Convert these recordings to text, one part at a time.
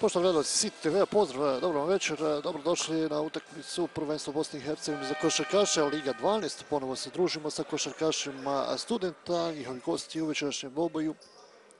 Poštovani gledalci City TV, pozdrav, dobro vam večer, dobrodošli na utakmicu prvenstva Bosne i Hercegovine za košarkaše, Liga 12. Ponovo se družimo sa košarkašima studenta, njihovi gosti u večerašnjem oboju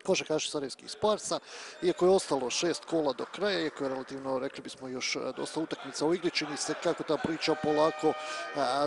košarkaši Sarajevskih Sparsa. Iako je ostalo šest kola do kraja, iako je relativno, rekli bismo, još dosta utakmica u igri, čini se kako ta priča polako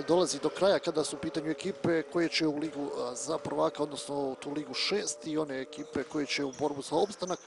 dolazi do kraja kada su u pitanju ekipe koje će u ligu za prvaka, odnosno u tu ligu šest i one ekipe koje će u borbu za opstanak.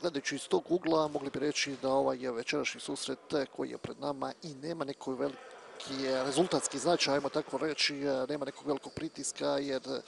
Gledajući iz tog ugla, mogli bi reći da ovaj večerašnji susret koji je pred nama i nema nekoj velike je rezultatski značaj, ajmo tako reći, nema nekog velikog pritiska jer e,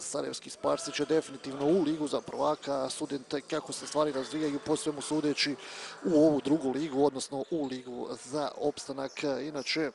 Sarajevski Sparsi će definitivno u ligu za prvaka, studente kako se stvari razvijaju po svemu sudeći u ovu drugu ligu, odnosno u ligu za opstanak. Inače,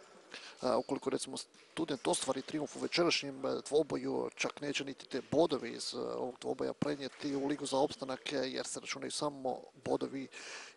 ukoliko recimo student ostvari triumf u večerašnjem e, dvoboju, čak neće niti te bodovi iz e, ovog dvoboja prenijeti u ligu za opstanak jer se računaju samo bodovi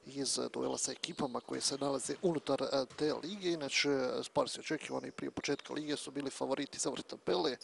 iz duela sa ekipama koje se nalaze unutar e, te lige. Inače, Sparsi očekivani prije početka lige su bili favoriti za vrh tabele.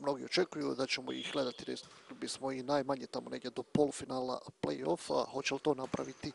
Mnogi očekuju da ćemo ih gledati, bismo i najmanje tamo negdje do polufinala play-offa. Hoće li to napraviti?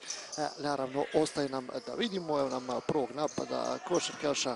Naravno, ostaje nam da vidimo. Evo nam prvog napada košarkaša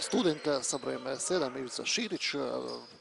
studenta sa brojem 7 Ivica Širić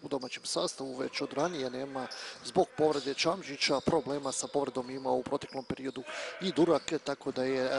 u domaćem sastavu već od ranije nema zbog povrede Čamžića problema sa povredom imao u proteklom periodu i Durak tako da je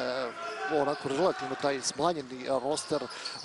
onako relativno taj smanjeni roster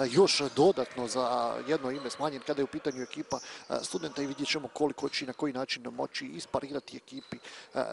još dodatno za jedno ime smanjen kada je u pitanju ekipa studenta i vidjet ćemo koliko će i na koji način moći isparirati ekipi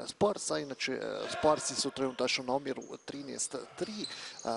Sparsa. Inače Sparsi su trenutačno na omjeru 13-3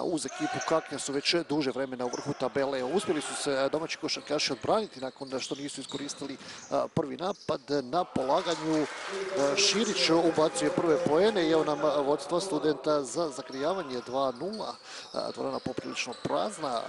uz ekipu Kaknja su već duže vremena u vrhu tabele Uspjeli su se domaći košarkaši odbraniti nakon što nisu iskoristili prvi napad. Na polaganju Širić ubacuje prve poene i evo nam vodstvo studenta za zakrijavanje 2-0. Dvorana poprilično prazna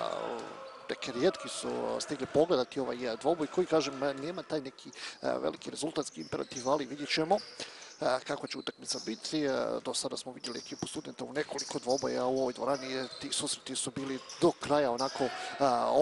neke rijetki su stigli pogledati ovaj dvoboj koji, kažem, nema taj neki veliki rezultatski imperativ, ali vidjet ćemo kako će utakmica biti. Do sada smo vidjeli ekipu studenta u nekoliko dvoboja u ovoj dvorani. Ti susreti su bili do kraja onako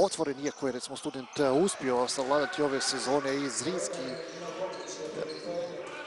otvoreni, iako je recimo student uspio savladati ove sezone i Zrinski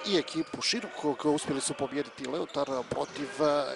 i ekipu Širokog. Uspjeli su pobijediti Leotar protiv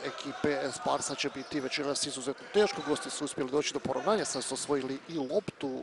ekipe Sparsa će biti večeras izuzetno teško. Gosti su uspjeli doći do poravnanja, sad su osvojili i loptu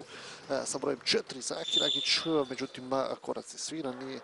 sa brojem 4 Zahiragić, međutim korac je svirani.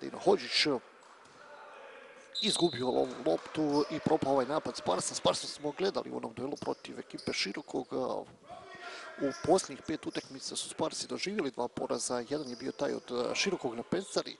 Dino Hođić izgubio ovu loptu i propao ovaj napad Sparsa. Sparsa smo gledali u onom duelu protiv ekipe Širokog. U posljednjih pet utakmica su Sparsi doživjeli dva poraza. Jedan je bio taj od Širokog na Pencari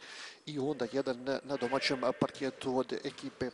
i onda jedan na domaćem parketu od ekipe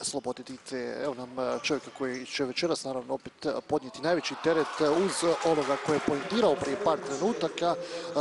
Slobode Dite. Evo nam čovjeka koji će večeras naravno opet podnijeti najveći teret uz onoga koje je pointirao prije par trenutaka.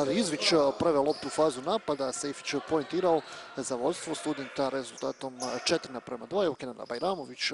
Rizvić prve loptu fazu napada, Sejfić pointirao za vodstvo studenta rezultatom 4 naprema 2. Evo Kenan Bajramović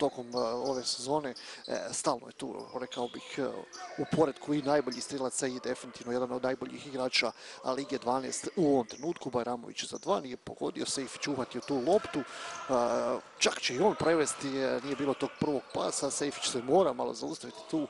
tokom ove sezone stalno je tu, rekao bih, u poredku i najbolji strilaca i definitivno jedan od najboljih igrača Lige 12 u ovom trenutku. Bajramović za dva nije pogodio, Sejfić uhvatio tu loptu. Čak će i on prevesti, nije bilo tog prvog pasa, Sejfić se mora malo zaustaviti tu,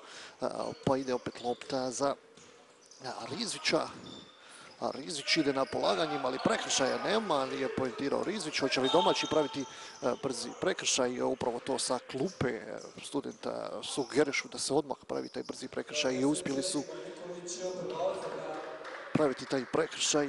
pa ide opet lopta za Rizvića. Rizvić ide na polaganjima, ali prekršaja nema, nije pojentirao Rizvić. Hoće li domaći praviti brzi prekršaj, upravo to sa klupe studenta sugerišu da se odmah pravi taj brzi prekršaj i uspjeli su praviti taj prekršaj.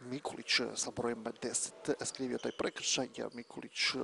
Mikulić sa brojem 10 skrivio taj prekršaj. Mikulić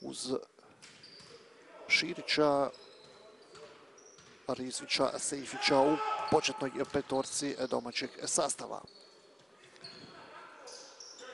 uz Širića, Rizvića, Sejfića u početnoj petorci domaćeg sastava.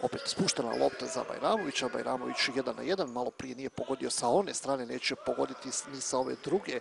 Opet spuštena lopta za Bajramovića. Bajramović jedan na jedan, malo prije nije pogodio sa one strane, neće pogoditi ni sa ove druge.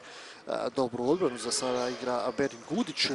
Dobru odbranu za sada igra Berin Gudić.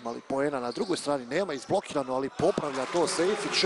Imali poena na drugoj strani, nema izblokirano, ali popravlja to Sejfić.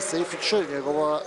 Sejfić, njegova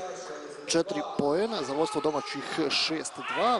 četiri poena, za vodstvo domaćih 6-2.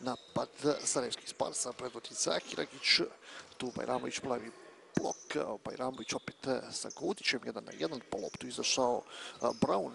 Napad Sarajevskih Sparsa, predvodi Zahiragić. Tu Bajramović plavi blok, Bajramović opet sa Gudićem, jedan na jedan, po loptu izašao Brown,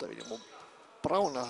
da vidimo Browna,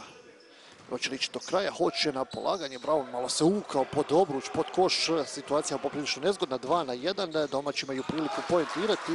hoće li ići do kraja, hoće na polaganje, Brown malo se uvukao pod obruč, pod koš, situacija poprilično nezgodna, dva na jedan, domaći imaju priliku poentirati,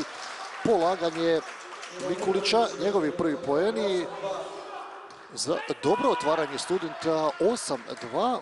polaganje Mikulića, njegovi prvi poeni, za dobro otvaranje studenta 8-2.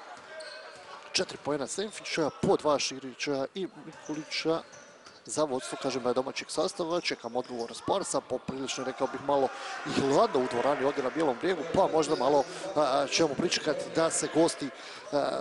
Četiri pojena Senfića, po dva Širića i Mikulića za vodstvo, kažem, domaćeg sastava. Čekam odgovor Sparsa, poprilično rekao bih malo i hladno u dvorani ovdje na Bijelom brijegu, pa možda malo ćemo pričekati da se gosti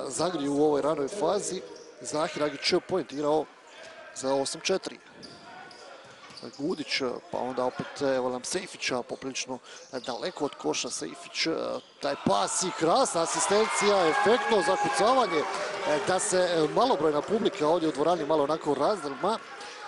zagriju u ovoj ranoj fazi. Zahir Agić pojentirao za 8-4. Gudić, pa onda opet evo nam Sejfića, poprilično daleko od koša Sejfić, taj pas i krasna asistencija, efektno zakucavanje, da se malobrojna publika ovdje u dvorani malo onako razdrma.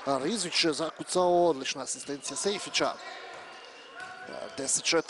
Rizvić zakucao, odlična asistencija Sejfića. 10-4.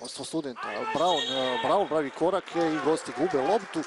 Ostvo studenta. Brown, Brown pravi korake i gosti gube loptu.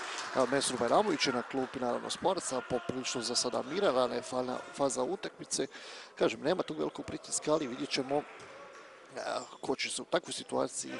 Mesur Bajramović je na klupi naravno sporca, poprilično za sada mirana je faza utakmice. Kažem, nema tu velikog pritiska, ali vidjet ćemo ko će se u takvoj situaciji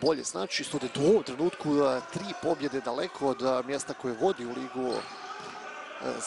bolje znači. Student u ovom trenutku tri pobjede daleko od mjesta koje vodi u ligu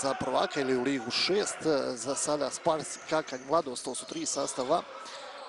za prvaka ili u ligu šest. Za sada Spars, Kakanj, Mladost, to su tri sastava.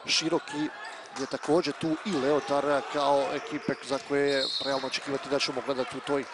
Široki je također tu i Leotar kao ekipe za koje je realno očekivati da ćemo gledati u toj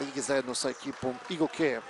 ligi zajedno sa ekipom Igoke.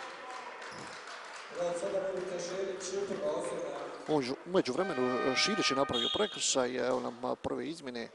Umeđu vremenu Širić je napravio prekršaj, evo nam prve izmjene.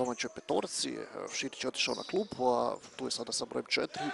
Domaćoj petorci, Širić je otišao na klupu, a tu je sada sa brojem četiri.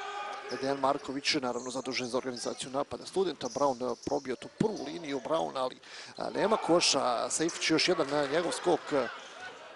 Dejan Marković, naravno zadužen za organizaciju napada studenta. Brown probio tu prvu liniju, Brown, ali nema koša. Sejfić još jedan njegov skok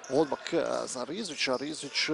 odmak za Rizvića. Rizvić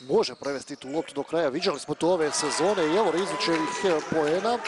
može prevesti tu loptu do kraja. Viđali smo to ove sezone i evo Rizvićevih poena.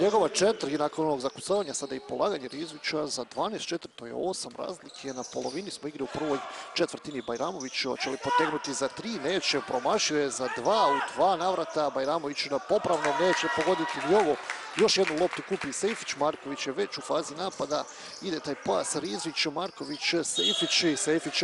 Njegova četiri nakon onog zakucavanja, sada i polaganje Rizvića za 12-4, to je 8 razlike. Na polovini smo igri u prvoj četvrtini Bajramović, hoće li potegnuti za tri, neće, promašio je za dva u dva navrata. Bajramović na popravnom neće pogoditi ni ovo. Još jednu loptu kupi Sejfić, Marković je već u fazi napada. Ide taj pas Rizvić, Marković, Sejfić i Sejfić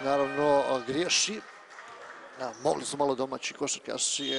naravno griješi. Da, mogli su malo domaći košarkaši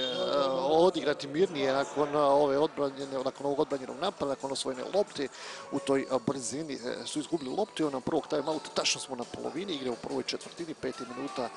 odigrati mirnije nakon ove odbranjene, nakon ovog odbranjenog napada, nakon osvojene lopte u toj brzini su izgubili loptu i onom prvog time out, tačno smo na polovini igre u prvoj četvrtini, peti minuta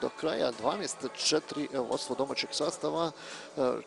do kraja, 12-4 vodstvo domaćeg sastava.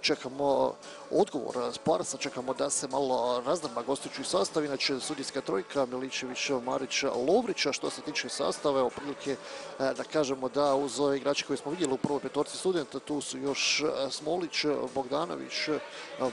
Čekamo odgovor Sparsa, čekamo da se malo razdrma gostujući sastav, inače sudijska trojka, Miličević, Marić, Lovrića, što se tiče sastava, evo prilike da kažemo da uz ove igrače koje smo vidjeli u prvoj petorci studenta. Tu su još Smolić, Bogdanović,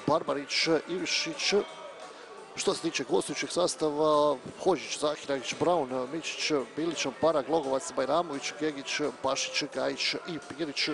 Barbarić, Ivišić. Što se tiče gostujućeg sastava, Hođić, Zahiragić, Braun, Mičić, Bilićan, Parag, Logovac, Bajramović, Gegić, Bašić, Gajić i Pirić.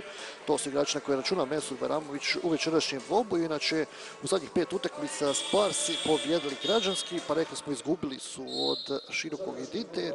To su igrači na koje računa Mesur Bajramović u večerašnjem dvoboju. Inače, u zadnjih pet utakmica Sparsi pobjedili građanski, pa rekli smo izgubili su od širokog edite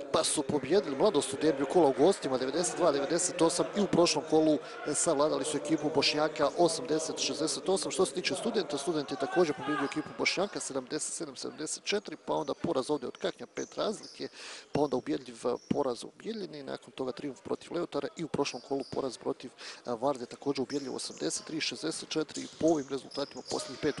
pa su pobjedili mladost u derbiju kola u gostima 92-98 i u prošlom kolu savladali su ekipu Bošnjaka 80-68. Što se tiče studenta, student je također pobjedio ekipu Bošnjaka 77-74, pa onda poraz ovdje od Kaknja, pet razlike, pa onda ubjedljiv poraz u Bijeljini, nakon toga triumf protiv Leotara i u prošlom kolu poraz protiv Varde također ubjedljiv 83-64 i po ovim rezultatima posljednjih pet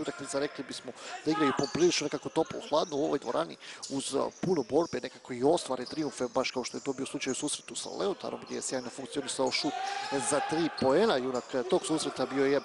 utakmica rekli bismo da igraju poprilično nekako toplo hladno u ovoj dvorani uz puno borbe, nekako i ostvare triumfe, baš kao što je to bio slučaj u susretu sa Leotarom, gdje je sjajno funkcionisao šut za tri poena. Junak tog susreta bio je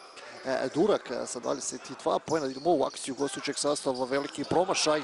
Durak sa 22 poena. Idemo u akciju gostujućeg sastava, veliki promašaj.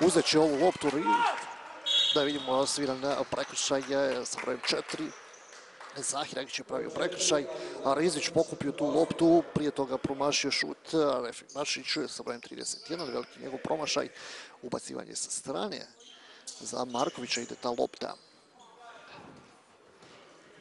Uzet će ovu loptu da vidimo sviran prekršaj sa brojem četiri. Zahiragić je pravio prekršaj, a Rizić pokupio tu loptu, prije toga promašio šut Refik Mašić sa brojem 31, veliki njegov promašaj, ubacivanje sa strane. Za Markovića ide ta lopta.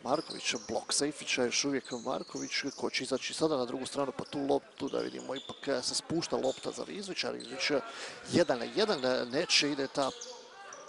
Marković, blok Sejfića, još uvijek Marković, ko će izaći sada na drugu stranu pa tu loptu da vidimo, ipak se spušta lopta za Rizvića, Rizvić jedan na jedan, neće, ide ta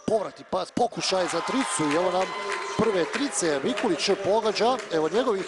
povratni pas, pokušaj za tricu i evo nam prve trice, Mikulić pogađa, evo njegovih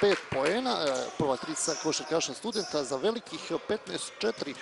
pet poena, prva trica košarkaša studenta za velikih 15-4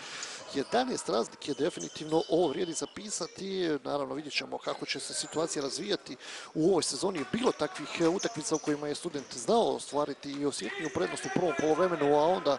11 razlike, definitivno ovo vrijedi zapisati. Naravno vidjet ćemo kako će se situacija razvijati u ovoj sezoni. Je bilo takvih utakmica u kojima je student znao ostvariti i osjetniju prednost u prvom polovremenu, a onda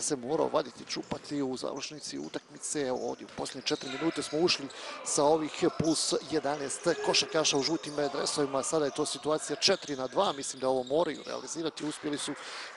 se morao vaditi, čupati u završnici utakmice. Ovdje u posljednje četiri minute smo ušli sa ovih plus 11 košarkaša u žutim dresovima. Sada je to situacija 4 na 2. Mislim da ovo moraju realizirati. Uspjeli su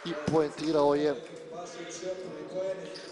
i poentirao je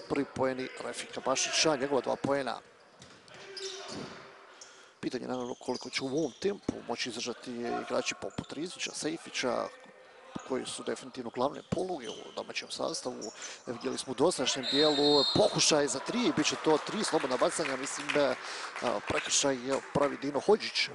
prvi poeni Refika Bašića, njegova dva poena. Pitanje je naravno koliko će u ovom tempu moći izdržati igrači poput Rizića, Sejfića, koji su definitivno glavne poluge u domaćem sastavu. Vidjeli smo u dosadašnjem dijelu pokušaj za tri, bit će to tri slobodna bacanja, mislim da prekršaj pravi Dino Hođić.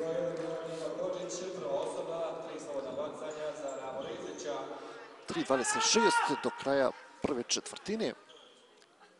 3.26 do kraja prve četvrtine.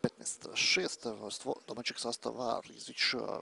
15-6 domaćeg sastava Rizić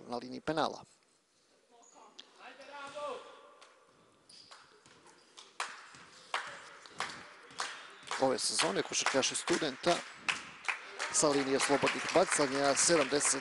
na liniji penala. Ove sezone košarkaši studenta sa linije slobodnih bacanja 70,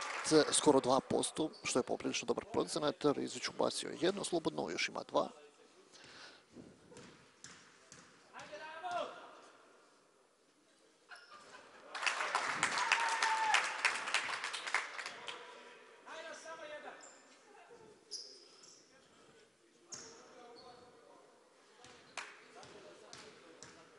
skoro 2%, što je poprilično dobar procenat. Rizić ubacio jedno slobodno, još ima dva.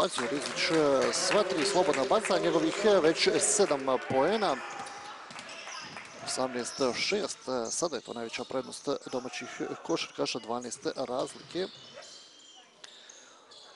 Ubacio Rizić e, sva tri slobodna baca, njegovih već sedam poena. 18-6, e, sada je to najveća prednost domaćih košarkaša, 12 razlike.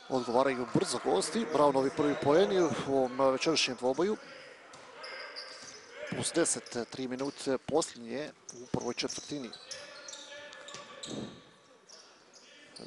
Odgovaraju brzo gosti, Brownovi prvi poeni u ovom večerašnjem dvoboju. Plus 10, 3 minute posljednje u prvoj četvrtini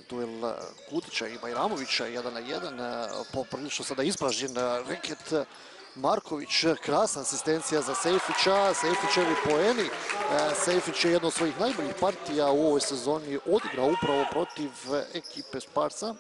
duel e, Kutića i Bajramovića, jedan na jedan, e, poprilično sada ispražnjen e, reket Marković, krasna asistencija za Sejfića, Sejfićevi poeni. Sejfić je jedna od svojih najboljih partija u ovoj sezoni odigrao upravo protiv ekipe Sparsa.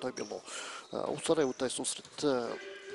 To je bilo u Sarajevu, taj susret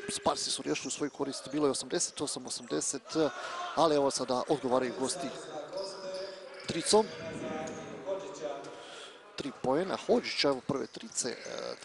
Sparsi su riješili u svoju korist, bilo je 88-80, ali evo sada odgovaraju gosti tricom tri pojena. Hođića u prve trice,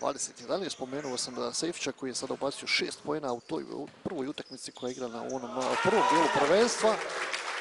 21. E, spomenuo sam da Sejfića koji je sada ubacio šest pojena u toj prvoj utakmici koja je igrana u onom prvom dijelu prvenstva.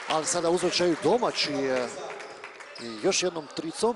Ali sada uzvaćaju domaći e, i još jednom tricom.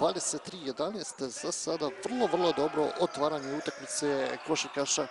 23-11 za sada vrlo, vrlo dobro otvaranje utakmice košarkaša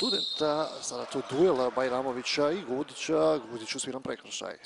studenta. Sada tu duel Bajramovića i Gudića. Gudić usviran prekršaj.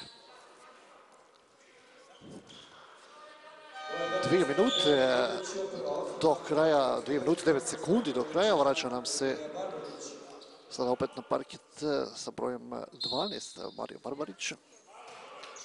Dvije minute do kraja, dvije minute, devet sekundi do kraja, vraća nam se sada opet na parket e, sa brojem 12, Mario Barbarić.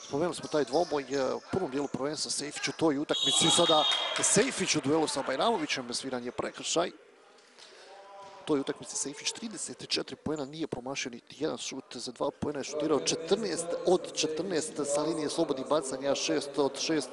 Spomenuli smo taj dvoboj e, u prvom dijelu prvenstva Sejfić u toj utakmici. Sada Sejfić u duelu sa Bajramovićem, sviran je prekršaj. U toj utakmici Sejfić 34 pojena, nije promašio niti jedan šut za dva pojena, je šutirao 14 od 14 sa linije slobodnih bacanja, 6 od 6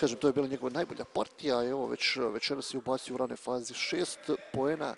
Kažem, to je bila njegova najbolja partija, evo već večeras je ubacio u rane fazi šest poena.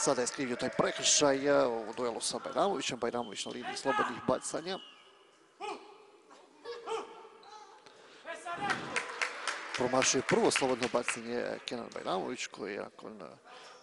Sada je skrivio taj prekršaj u duelu sa Bajramovićem, Bajramović na liniji slobodnih bacanja. Promašio je prvo slobodno bacanje Kenan Bajramović koji je nakon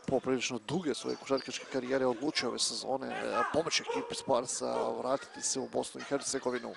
poprilično duge svoje košarkaške karijere odlučio ove sezone pomoći ekipi Sparsa vratiti se u Bosnu i Hercegovinu.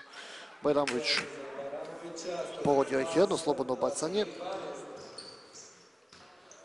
Bajramović Pogodio ih jedno slobodno bacanje.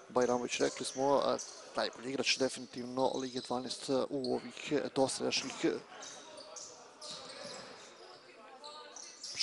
Bajramović, rekli smo, najbolji igrač definitivno Lige 12 u ovih dosadašnjih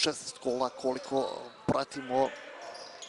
16 kola koliko pratimo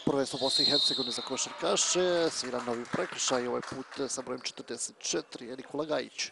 prvenstvo Bosne i Hercegovine za košarkaše. Svira novi prekršaj, ovaj put sa brojem 44 je Nikola Gajić.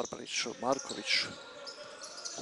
Barbarić, Marković,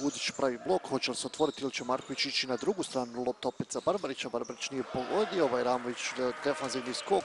Gudić pravi blok, hoće li se otvoriti ili će Marković ići na drugu stranu, lopta opet Barbarića, Barbarić nije pogodio, ovaj Ramović defanzivni skok.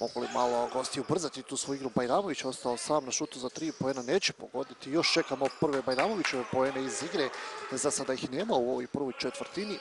Mogu li malo gosti ubrzati tu svoju igru? Bajramović ostao sam na šutu za tri poena, neće pogoditi. Još čekamo prve Bajramovićeve poene iz igre. Za sada ih nema u ovoj prvoj četvrtini.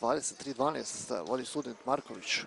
23-12 vodi student Marković.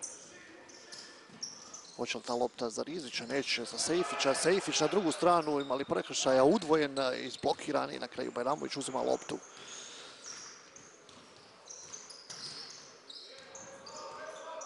Hoće li ta lopta za Rizića? Neće za Sejfića. Sejfić na drugu stranu imali prekršaja udvojen, izblokiran i na kraju Bajramović uzima loptu.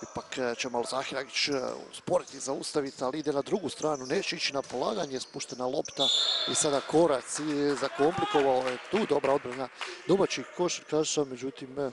Ipak e, će malo Zahiragić e, usporiti, zaustaviti, ali ide na drugu stranu, neće ići na polaganje, spuštena lopta i sada korac i zakomplikovao je tu dobra odbrana domaćih košarkaša, međutim e,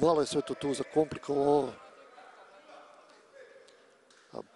malo je sve to tu zakomplikovao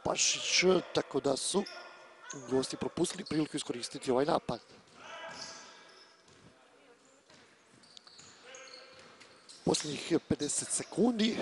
Bašić, tako da su gosti propustili priliku iskoristiti ovaj napad. Posljednjih 50 sekundi.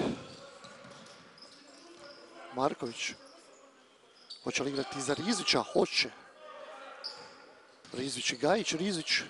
Marković. Hoće li igrati za Rizića? Hoće. Rizić i Gajić. Rizić.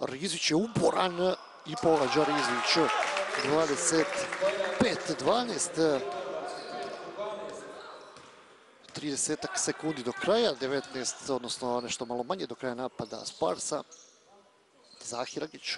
Rizić je uporan i pogađa Rizić. 25-12. 30 sekundi do kraja, 19, odnosno nešto malo manje do kraja napada Sparsa. Zahiragić.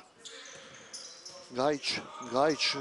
Gajić, Gajić,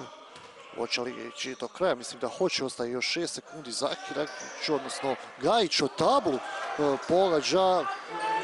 hoće li ići do kraja, mislim da hoće, ostaje još 6 sekundi Zahiragić, odnosno Gajić o tablu e, pogađa.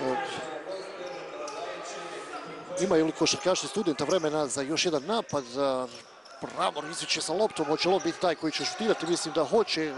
E, imaju li košarkaši studenta vremena za još jedan napad? Pravo Rizić je sa loptom, hoće li biti taj koji će šutirati, mislim da hoće, e,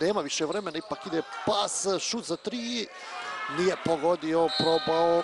nema više vremena, ipak ide pas, šut za tri, nije pogodio, probao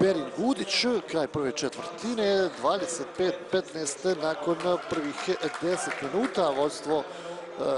Berin Gudić, kraj prve četvrtine, 25-15 nakon prvih 10 minuta, vodstvo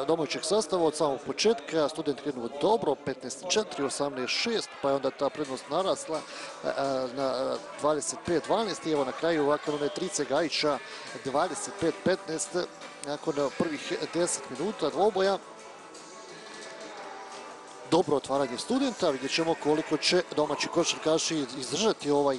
domaćeg sastava od samog početka. Student krenuo dobro, 15-4, 18-6, pa je onda ta prednost narasla e, e, na 25-12 i evo na kraju Akanone Trice Gajića 25-15 nakon prvih 10 minuta dvoboja dobro otvaranje studenta. Vidjet ćemo koliko će domaći košarkaši izdržati ovaj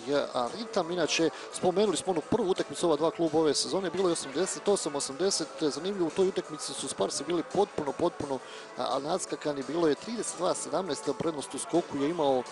ritam. Inače, spomenuli smo onu prvu utakmicu ova dva kluba ove sezone. Bilo je 88-80. Zanimljivo, u toj utakmici su Sparsi bili potpuno, potpuno nadskakani. Bilo je 32-17. Prednost u skoku je imao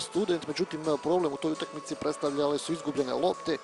student. Međutim, problem u toj utakmici predstavljale su izgubljene lopte.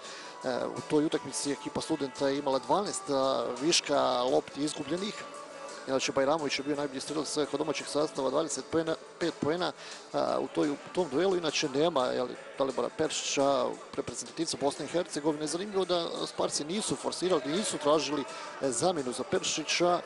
U toj utakmici ekipa studenta je imala 12 viška lopti izgubljenih. Inače, Bajramović je bio najbolji strelac kod domaćih sastava, 25 poena u, tom duelu. Inače, nema Dalibora Peršića, reprezentativca Bosne i Hercegovine. Zanimljivo da Sparci nisu forsirali, nisu tražili e, zamjenu za Peršića.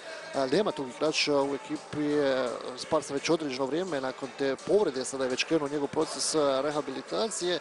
Nema tog igrača u ekipi Sparsa već određeno vrijeme. Nakon te povrede sada je već krenuo njegov proces rehabilitacije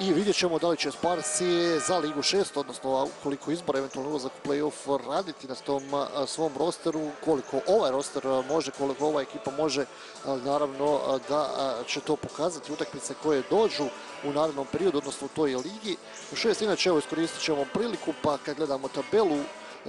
i vidjet ćemo da li će Sparsi za Ligu 6, odnosno koliko izbora eventualno ulazak u play-off raditi na tom svom rosteru, koliko ovaj roster može, koliko ova ekipa može, naravno da će to pokazati utakmice koje dođu u narednom periodu, odnosno u toj ligi. U šest, inače, evo iskoristit ćemo priliku, pa kad gledamo tabelu,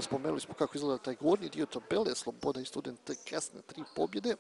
spomenuli smo kako izgleda taj gornji dio tabele, Sloboda i Student kasne tri pobjede.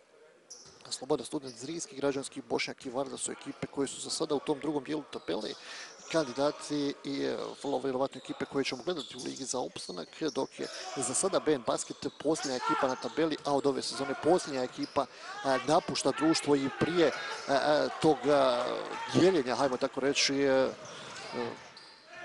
Sloboda student Zrijski, građanski Bošnjak i Varda su ekipe koje su za sada u tom drugom dijelu tabele kandidati i e, vrlo vjerovatno ekipe koje ćemo gledati u Ligi za opstanak, dok je za sada Ben Basket posljednja ekipa na tabeli, a od ove sezone posljednja ekipa e, napušta društvo i prije e, tog dijeljenja, hajmo tako reći,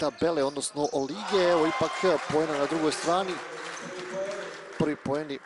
tabele, odnosno o lige. Evo ipak pojena na drugoj strani. Prvi pojeni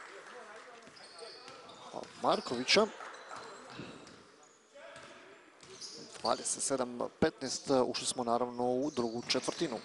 Markovića. 27-15 ušli smo naravno u drugu četvrtinu.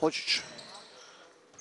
Hođić,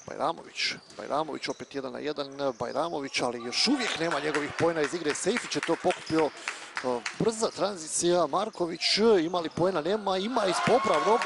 Bajramović, Bajramović opet jedan na jedan, Bajramović, ali još uvijek nema njegovih pojena iz igre. Sejfić je to pokupio brza tranzicija, Marković ima li pojena, nema, ima iz popravnog.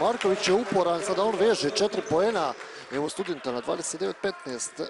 Marković je uporan, sada on veže četiri pojena, evo studenta na 29-15.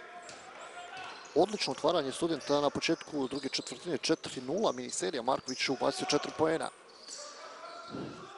Odlično otvaranje studenta na početku druge četvrtine 4-0. Miniserija Marković ubacio četiri poena.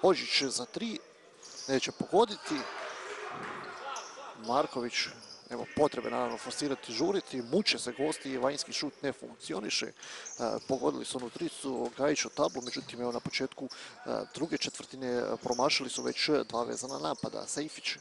Hođić za tri. Neće pogoditi. Marković, evo potrebe naravno forsirati, žuriti. Muče se gosti i vanjski šut ne funkcioniše. E, pogodili su onu tricu Gajić o tablu, međutim evo na početku e, druge četvrtine promašili su već dva vezana napada. Sejfić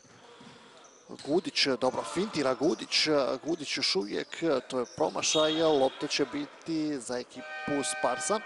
Gudić, dobro fintira Gudić, Gudić još uvijek, to je promašaj, lopta će biti za ekipu Sparsa.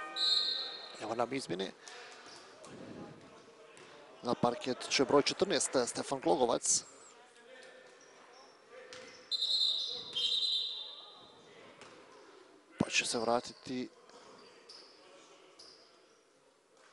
Evo nam izmjene. Na parket će broj 14, Stefan Glogovac. Pa će se vratiti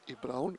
i Brown.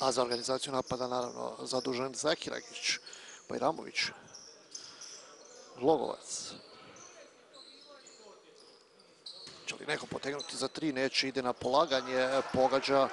A za organizaciju napada naravno zadužen Zakiragić, Bajramović, Glogovac. Će li neko potegnuti za tri? Neće, ide na polaganje, pogađa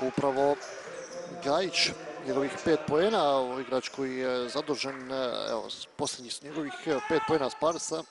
upravo Gajić, njegovih pet poena, ovo igrač koji je zadužen, evo, posljednji s njegovih pet poena Sparsa,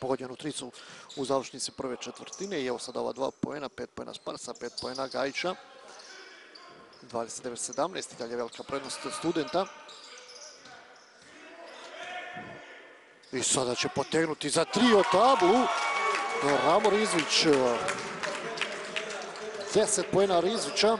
pogođenu tricu u završnici prve četvrtine i evo sada ova dva poena, pet poena Sparsa, pet poena Gajića. 29-17, dalje velika prednost studenta. I sada će potegnuti za tri o tablu. Ramo Rizvić. 10 pojena Rizvića.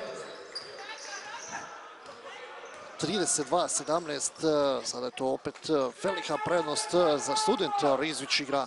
32-17, sada je to opet velika prednost za studenta. Rizvić igra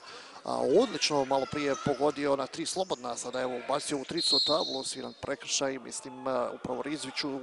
odlično, malo prije pogodio na tri slobodna, sada evo ubacio u tricu tablu, sviran prekršaj, mislim upravo Rizviću,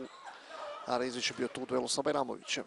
a Rizvić je bio tu u duelu sa Bajramovićem.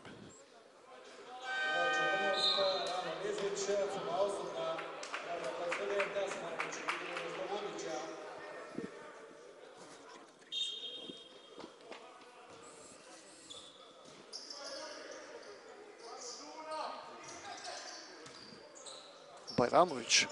Bajramović.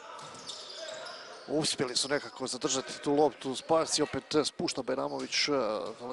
Uspjeli su nekako zadržati tu loptu. Spars i opet spušta Bajramović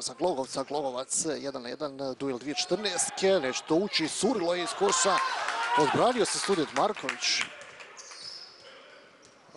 za Glogovca. Glogovac 1 na 1, duel 2014. Neće to ući, surilo je iz koša. Odbranio se student Marković.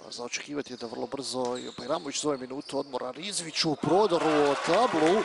Za očekivati je da vrlo brzo Bajramović zove minutu odmora. Rizvić u prodoru o tablu.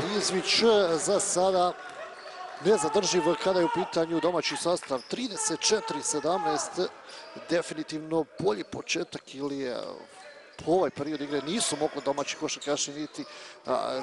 Rizvić za sada nezadrživ kada je u pitanju domaći sastav. 34-17, definitivno bolji početak ili je ovaj period igre nisu mogli domaći košarkaši niti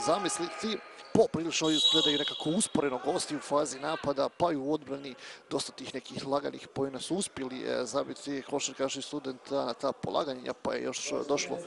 zamisliti. Poprilično izgledaju nekako usporeno gosti u fazi napada, pa i u odbrani dosta tih nekih laganih pojena su uspjeli e, zabiti košarkaši studenta na ta polaganja, pa je još došlo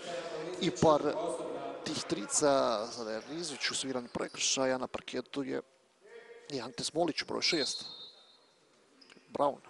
i par tih trica. Sada je Rizić usviran prekršaja, na parketu je i Ante Smolić, broj šest. Brown.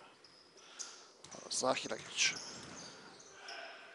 Zahiragić.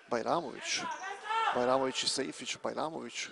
Bajramović. Bajramović i Sejfić. Bajramović.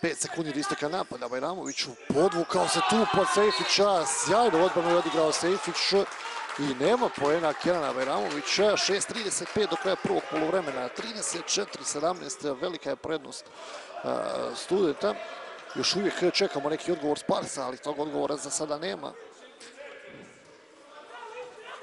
Pet sekundi do isteka napada. Bajramović podvukao se tu pod Sejfića. Sjajno odbrano je odigrao Sejfić. I nema poena Kenana Bajramovića. 6.35 do kraja prvog polovremena. 34.17. Velika je prednost studenta. Još uvijek čekamo neki odgovor Sparsa, ali tog odgovora za sada nema.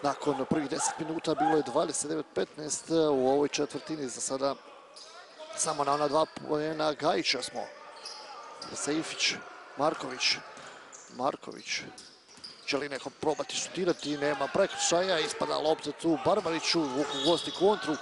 Nakon prvih 10 minuta bilo je 29-15 u ovoj četvrtini. Za sada samo na ona dva pojena Gajića smo. Sejfić, Marković, Marković. Će li neko probati šutirati, nema prekršaja, ispada lopta tu Barbariću, vuku gosti kontru.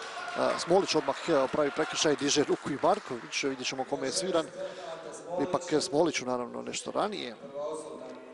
Smolić odmah pravi prekršaj, diže ruku i Marković, vidjet ćemo kome je sviran. Ipak Smoliću naravno nešto ranije.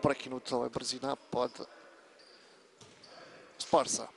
Prekinut ovaj brzi napad Sparsa.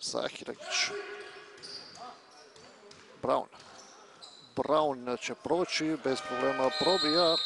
Sahiragić. Brown. Brown će proći, bez problema probija.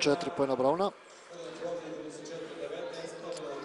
Četiri pojena Browna.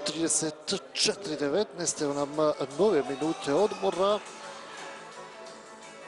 34-19, evo nam nove minute odmora.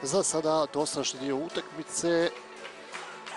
Za sada dostrašni dio utakmice,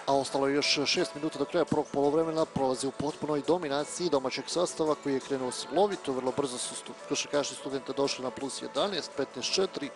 a ostalo je još šest minuta do kraja prvog polovremena, prolazi u potpunoj dominaciji domaćeg sastava koji je krenuo slovito, vrlo brzo su košarkaši studenta došli na plus 11, 15-4,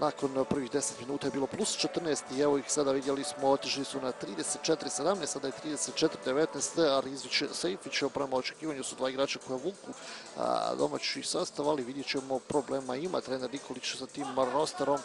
nakon prvih 10 minuta je bilo plus 14 i evo ih sada vidjeli smo otišli su na 34-17, sada je 34-19, a Rizvić Sejfić prema očekivanju su dva igrača koja vuku domaći sastav, ali vidjet ćemo problema ima. Trener Nikolić sa tim rosterom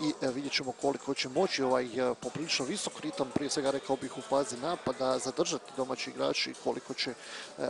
i e, vidjet ćemo koliko će moći ovaj e, poprilično visok ritam, prije svega rekao bih u fazi napada, zadržati domaći igrači i koliko će e,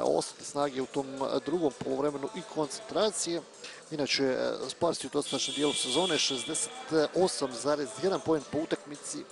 ostati snage u tom drugom polovremenu i koncentracije. Inače, Sparsi u dosadašnjem dijelu sezone 68,1 poen po utakmici.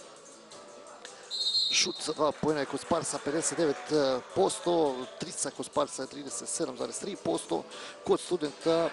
Šut za dva pojena je kod Sparsa 59%, trica kod Sparsa je 37,3%, kod studenta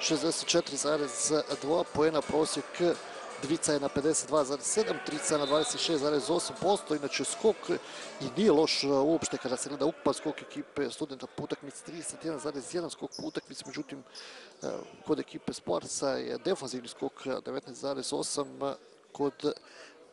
64,2 pojena prosjek Dvica je na 52,7, Trica na 26,8%, inače skok i nije loš uopšte kada se gleda ukupan skok ekipe studenta po utakmici 31,1 skok po utakmici, međutim kod ekipe Sparsa je defanzivni skok 19,8, kod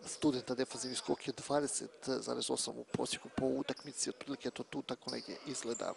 studenta defanzivni skok je 20,8 u prosjeku po utakmici, otprilike to tu tako negdje izgleda.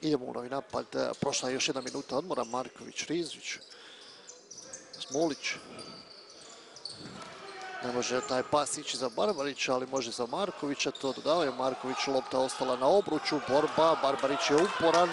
Idemo u novi napad, prošla je još jedna minuta odmora, Marković, Rizvić. Smolić. Ne može taj pas ići za Barbarića, ali može za Markovića. To dodavaju Marković, lopta ostala na obruču, borba, Barbarić je uporan.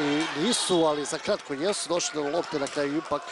I nisu, ali za kratko jesu došli do lopte, na kraju ipak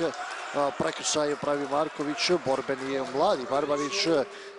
prekršaj pravi Marković, borbeni je mladi. Barbarić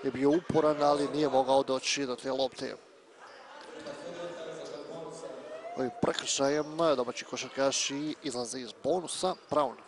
je bio uporan, ali nije mogao doći do te lopte. Prekršajem domaći košarkaši izlaze iz bonusa. Brown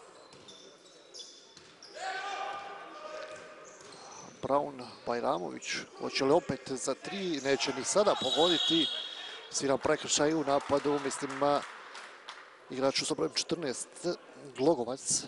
Brown Bajramović. Hoće li opet za tri? Neće ni sada pogoditi. Svira prekršaj u napadu. Mislim, igraču sa brojem 14, Glogovac.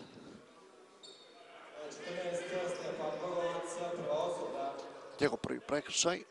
Njegov prvi prekršaj.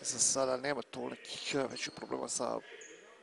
Za sada nema tolikih većih problema sa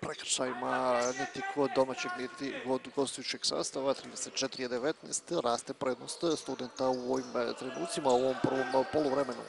prekršajima niti kod domaćeg niti kod gostujućeg sastava 34-19 raste prednost studenta u ovim e, trenucima u ovom prvom poluvremenu.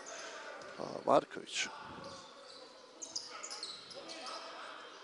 Marković.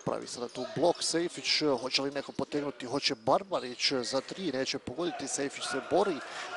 Pravi sada tu blok Sejfić, hoće li neko potegnuti, hoće Barbarić za tri, neće pogoditi, Sejfić se bori,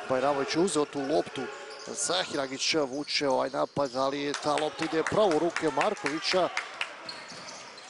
Bajramović je uzeo tu loptu, Zahiragić vuče ovaj napad, ali ta lopta ide pravo ruke Markovića,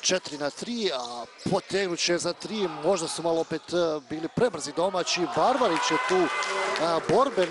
4 na 3, a potegnut će za 3, možda su malo opet e, bili prebrzi domaći. Barbarić je tu e, borben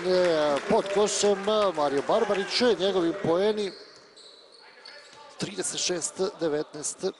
pod košem, Mario Barbarić, njegovi poeni 36-19.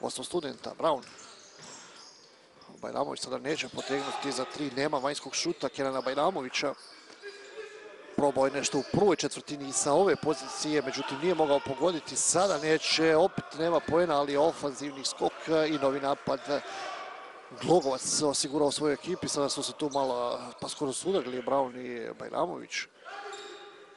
Osam studenta, Brown. Bajramović sada neće potegnuti za 3, nema vanjskog šuta Kenana Bajramovića probao je nešto u prvoj četvrtini sa ove pozicije, međutim nije mogao pogoditi. Sada neće, opet nema pojena, ali ofanzivni skok i novi napad. Glogovac osigurao svojoj ekipi, sada su se tu malo, pa skoro sudarili Brown i Bajramović.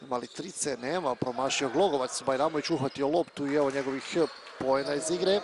Imali trice, nema, promašio Glogovac, Bajramović uhvatio loptu i evo njegovih pojena iz igre.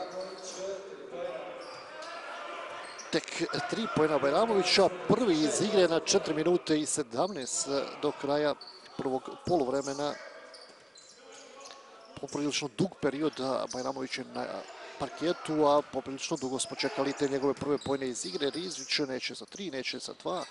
Tek tri pojena Bajramovića, prvi iz igre na 4 minute i 17 do kraja prvog poluvremena. Poprilično dug period Bajramović je na parketu, a poprilično dugo smo čekali te njegove prve pojene iz igre. Rizvić neće za tri, neće za dva.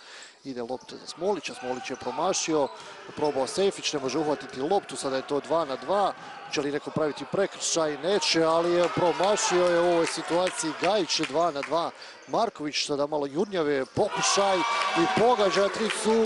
Ide lopta za Smolića, Smolić je promašio, probao Sejfić, ne može uhvatiti loptu, sada je to dva na dva. Će li neko praviti prekršaj? Neće, ali je promašio je u ovoj situaciji Gajić dva na dva. Marković sada malo jurnjave, pokušaj i pogađa tricu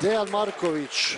Dejan Marković.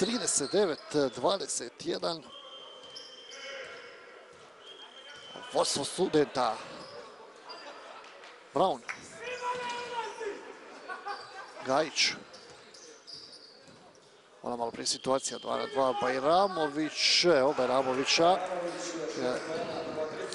39-21. Vodstvo studenta. Brown. Gajić. Ona malo prije situacija 2 na 2. Bajramović. Evo Bajramovića.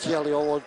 Je ovo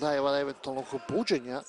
najava eventualnog buđenja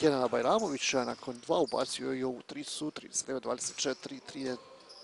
Kenana Bajramovića. Nakon dva ubacio i ovu tricu. 39-24. 3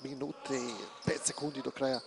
minute i 5 sekundi do kraja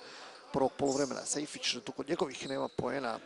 prvog polovremena. Sejfić, tu kod njegovih nema poena.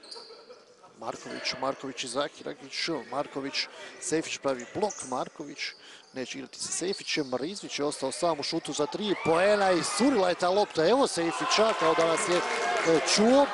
Marković, Marković i Zakiragić, Marković, Sejfić pravi blok, Marković neće igrati sa Sejfićem, Rizvić je ostao sam u šutu za tri poena i surila je ta lopta, evo Sejfića kao da nas je e, čuo.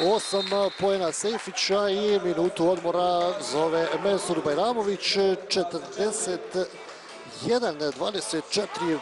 Osam pojena Sejfića i minutu odmora zove Mensur Bajramović. 41-24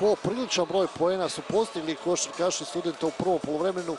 popriličan broj pojena su postigli košarkaši studenta u prvom polovremenu.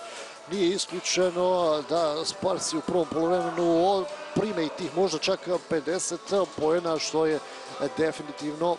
Nije isključeno da Sparsi u prvom polovremenu prime i tih možda čak 50 pojena, što je definitivno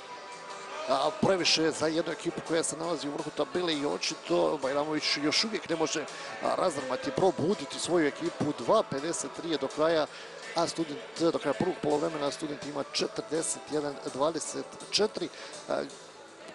previše za jednu ekipu koja se nalazi u vrhu tabele i očito Bajramović još uvijek ne može razrmati, probuditi svoju ekipu. 2.53 do kraja, a student do kraja prvog polovremena student ima 41-24.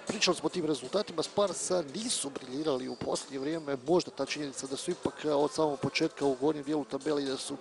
Pričali smo o tim rezultatima, Sparsa nisu briljirali u posljednje vrijeme, možda ta činjenica da su ipak od samog početka u gornjem dijelu tabeli da su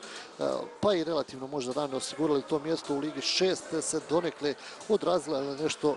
pa i relativno možda rano osigurali to mjesto u Ligi 6 se donekle odrazila na nešto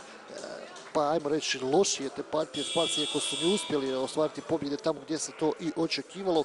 pa ajmo reći lošije te partije Sparsi ako su ne uspjeli ostvariti pobjede tamo gdje se to i očekivalo.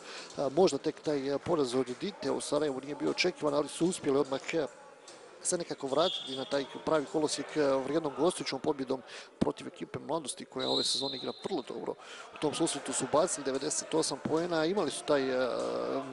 Možda tek taj poraz od Dite u Sarajevu nije bio očekivan, ali su uspjeli odmah se nekako vratiti na taj pravi kolosijek vrijednom gostujućom pobjedom protiv ekipe mladosti koja ove sezone igra vrlo dobro. U tom susretu su bacili 98 poena, imali su taj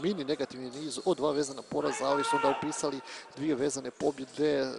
mini negativni niz od dva vezana poraza, ali su onda upisali dvije vezane pobjede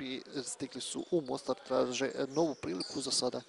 i stigli su u Mostar, traže novu priliku za sada.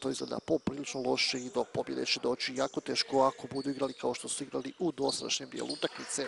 To izgleda poprilično loše i do pobjede će doći jako teško ako budu igrali kao što su igrali u dosadašnjem dijelu utakmice.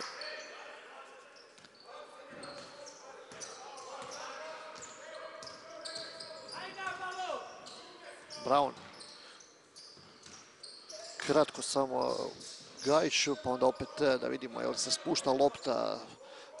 Brown. Kratko samo Gajić, pa onda opet da vidimo je li se spušta lopta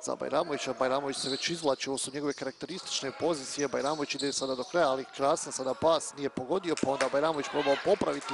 za Bajramovića. Bajramović se već izvlači, ovo su njegove karakteristične pozicije. Bajramović ide sada do kraja, ali krasan sada pas, nije pogodio, pa onda Bajramović probao popraviti.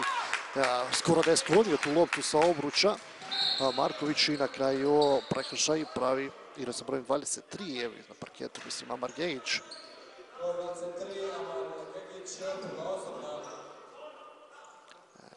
Skoro da je sklonio tu loptu sa obruča. Marković i na kraju prekršaj pravi igra sa brojem 23, evo na parketu, mislim, Amar Gejić.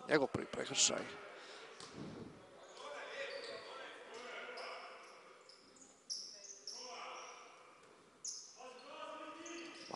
Njegov prvi prekršaj.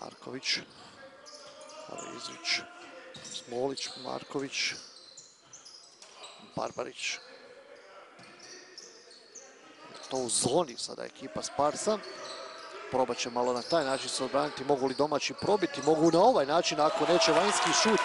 Marković, Rizić, Smolić, Marković, Barbarić. To u zoni sada ekipa Sparsa. Probat će malo na taj način se odbraniti. Mogu li domaći probiti? Mogu na ovaj način ako neće vanjski šut.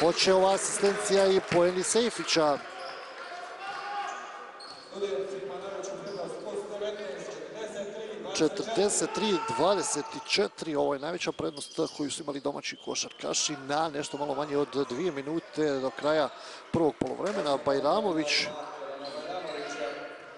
Ova asistencija i pojeni Sejfića. 43-24, ovo je najveća prednost koju su imali domaći košarkaši na nešto malo manje od dvije minute do kraja prvog polovremena. Bajramović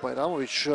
Bajramović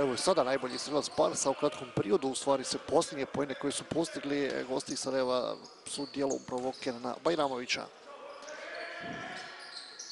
evo sada najbolji strilac Parsa u kratkom periodu, u stvari se posljednje pojene koje su postigli gosti iz Sarajeva su dijelo upravo Kenana Bajramovića.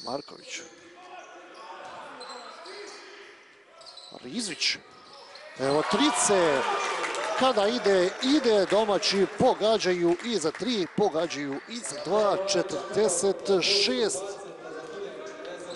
Marković. Rizvić. Evo trice, kada ide, ide domaći, pogađaju i za tri, pogađaju i za dva, 46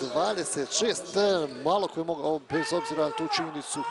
26, malo koji je mogao, bez obzira na tu činjenicu,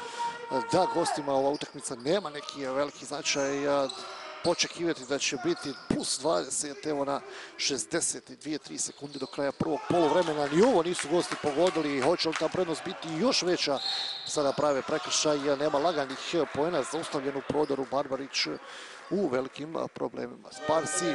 da gostima ova utakmica nema neki veliki značaj, očekivati da će biti plus 20, evo na 62-3 sekunde do kraja prvog polovremena. Ni ovo nisu gosti pogodili, hoće li ta prednost biti još veća. Sada prave prekršaj, nema laganih pojena, zaustavljen u prodoru Barbarić u velikim problemima. Sparsi,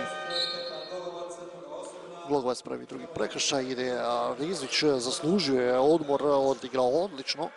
Pravi drugi prekršaj, ide Rizić, zaslužuje odmor, odigrao odlično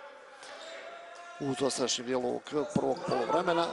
u dosadašnjem dijelu prvog polovremena.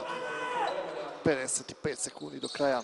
55 sekundi do kraja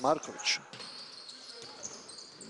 Marković.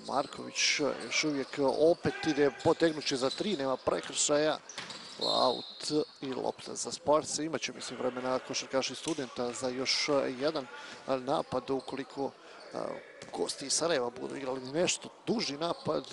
Marković još uvijek opet ide potegnući za tri, nema prekršaja. Aut i lopta za Sparce. Imaće, mislim, vremena košarkaši studenta za još jedan napad ukoliko gosti iz Sarajeva budu igrali nešto duži napad,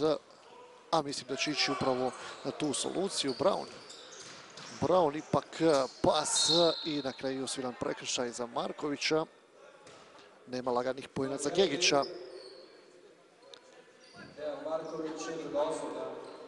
a mislim da će ići upravo na tu soluciju. Brown Brown ipak e, pas i na kraju sviran prekršaj za Markovića. Nema laganih pojena za Gegića.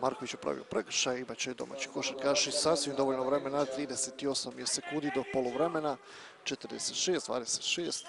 Marković je pravio prekršaj, imat će domaći košarkaši sasvim dovoljno vremena, 38 je sekundi do poluvremena, 46, 26.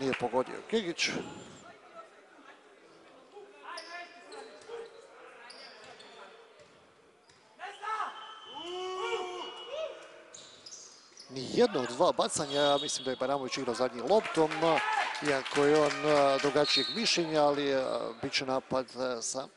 Nije pogodio Kigić. Nijedno od dva bacanja, mislim da je Baramović igrao zadnji loptom, iako je on drugačijeg mišljenja, ali bit će napad sa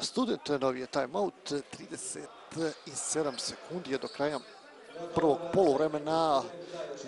studentov je timeout 37 sekundi je do kraja prvog poluvremena.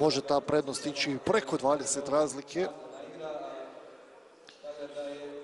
Može ta prednost ići preko 20 razlike.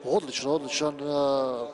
Odlično, odličan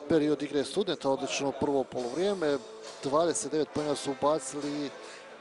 period igre studenta, odlično prvo polovrijeme. 29 pojena su ubacili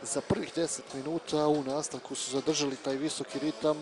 za prvih 10 minuta. U nastavku su zadržali taj visoki ritam.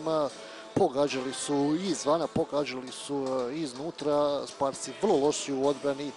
Pogađali su izvana, pogađali su iznutra. Sparci vrlo loši u odbrani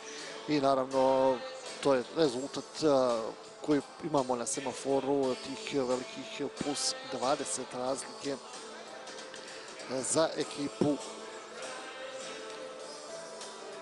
i naravno to je rezultat koji imamo na semaforu tih velikih plus 20 razlike za ekipu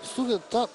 studenta.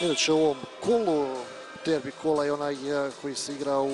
Inače u ovom kolu, derbi kola je onaj koji se igra u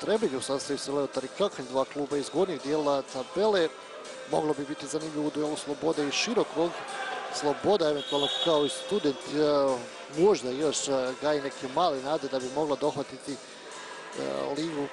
Trebinju, sastavi se Leotar i Kakanj, dva kluba iz gornjeg dijela tabele. Moglo bi biti zanimljivo u duelu Slobode i Širokog. Sloboda, eventualno kao i student, možda još gaji neke male nade da bi mogla dohvatiti ligu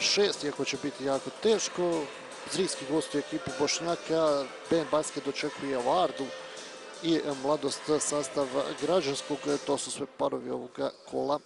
šest, iako će biti jako teško. Zrijski gost u ekipu Bošnjaka, Ben Basket dočekuje Vardu i mladost sastav građanskog, to su sve parovi ovoga kola.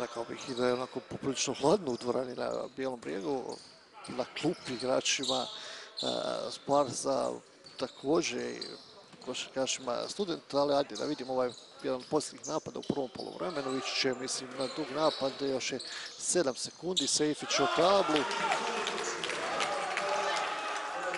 Rekao bih i da je onako poprilično hladno u dvorani na Bijelom brijegu, na klupi igračima Sparsa također i košarkašima studenta, ali ajde da vidimo ovaj jedan posljednjih napada u prvom polovremenu. Ići će, mislim, na dug napad, još je 7 sekundi, Sejfić u tablu.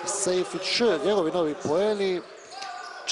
Sejfić, njegovi novi poeni,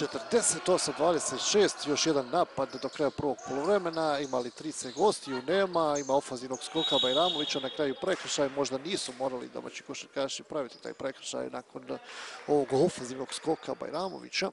48-26, još jedan napad do kraja prvog polovremena, imali 30 gostiju, nema, ima ofanzivnog skoka Bajramovića, na kraju prekršaj, možda nisu morali domaći košarkaši praviti taj prekršaj nakon ovog ofanzivnog skoka Bajramovića.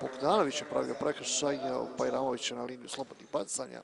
Bogdanović je pravio prekršaj, Bajramović je na liniju slobodnih bacanja.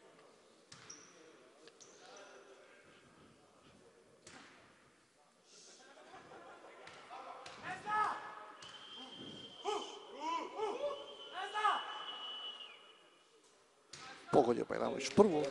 Pogodio Bajramović prvo.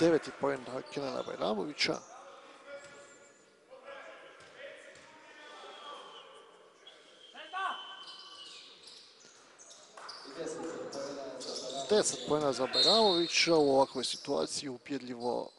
Deveti pojen Kenana Bajramovića. Deset pojena za Bajramovića u ovakvoj situaciji upjedljivo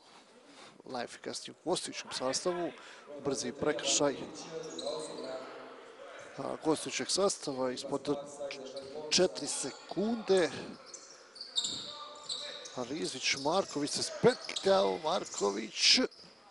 najefikasniji u gostujućem sastavu. Brzi prekršaj gostujućeg sastava ispod četiri sekunde. Rizić, Marković se spetkao, Marković.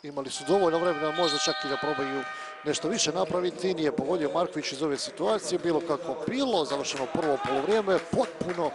Imali su dovoljno vremena, možda čak i da probaju nešto više napraviti. Nije pogodio Marković iz ove situacije, bilo kako bilo. Završeno prvo polovrijeme, potpuno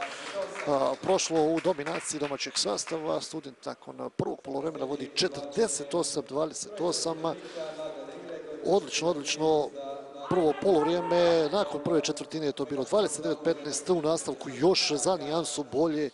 prošlo u dominaciji domaćeg sastava. Student nakon prvog polovremena vodi 48-28. Odlično, odlično prvo polovrijeme. Nakon prve četvrtine je to bilo 29-15. U nastavku još za nijansu bolje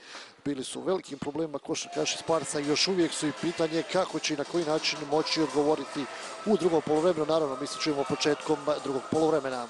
bili su u velikim problemima košarkaši Sparca i još uvijek su i pitanje kako će i na koji način moći odgovoriti u drugom polovremenu. Naravno, mi se čujemo početkom drugog polovremena.